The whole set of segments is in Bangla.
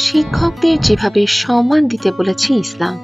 শিক্ষকদের যেভাবে সম্মান দিতে বলেছে ইসলাম।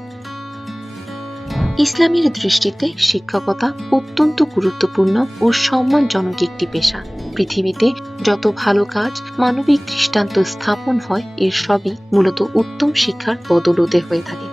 ইসলামের দৃষ্টিতে শিক্ষকতা অত্যন্ত গুরুত্বপূর্ণ ও সম্মানজনক একটি পেশা। পৃথিবীতে যত ভালো কাজ মানবিক দৃষ্টান্ত স্থাপন হয়, এর সবই মূলত উত্তম শিক্ষার বদলতে হয়ে থাকে।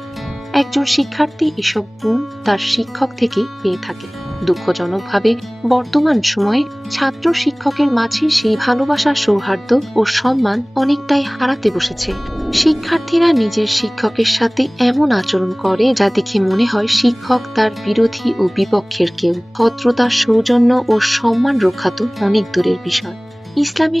একজন শিক্ষার্থী এসব গুণ তার শিক্ষক থেকেই পেয়ে থাকে। দুঃখজনকভাবে বর্তমান সময়ে ছাত্র শিক্ষকের মাঝে সেই ভালোবাসা সৌহার্দ্য ও সম্মান অনেকটাই হারাতে বসেছে। শিক্ষার্থীরা নিজের শিক্ষকের সাথে এমন আচরণ করে যা দেখে মনে হয় শিক্ষক তার বিরোধী ও বিপক্ষের কেউ। ভদ্রতা সৌজন্য ও সম্মান রক্ষা তো অনেক দূরের বিষয়। ইসলামী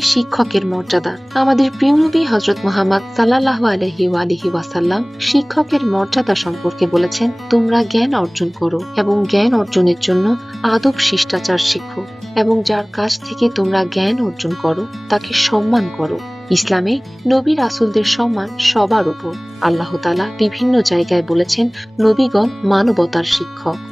শিক্ষকের মর্যাদা। আমাদের প্রিয় নবী হজরত মোহাম্মদ সাল্লাহ আলহি আলহি ওয়াসাল্লাম শিক্ষকের মর্যাদা সম্পর্কে বলেছেন, তোমরা জ্ঞান অর্জন করো এবং জ্ঞান অর্জনের জন্য আদব শিষ্টাচার শিখো এবং যার কাছ থেকে তোমরা জ্ঞান অর্জন করো, তাকে সম্মান করো। ইসলামে নবী রাসুলদের সম্মান সবার উপর। আল্লাহ তালা বিভিন্ন জায়গায় বলেছেন, নবীগণ মানবতার শিক্ষক।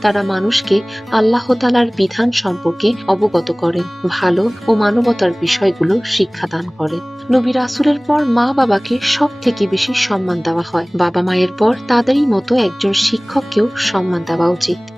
তারা মানুষকে আল্লাহ তালার বিধান সম্পর্কে অবগত করেন, ভালো ও মানবতার বিষয়গুলো শিক্ষাদান করেন। নবী রাসুলের পর মা বাবাকে সব থেকে বেশি সম্মান দেওয়া হয়। বাবা মায়ের পর তাদেরই মতো একজন শিক্ষককেও সম্মান দেওয়া উচিত।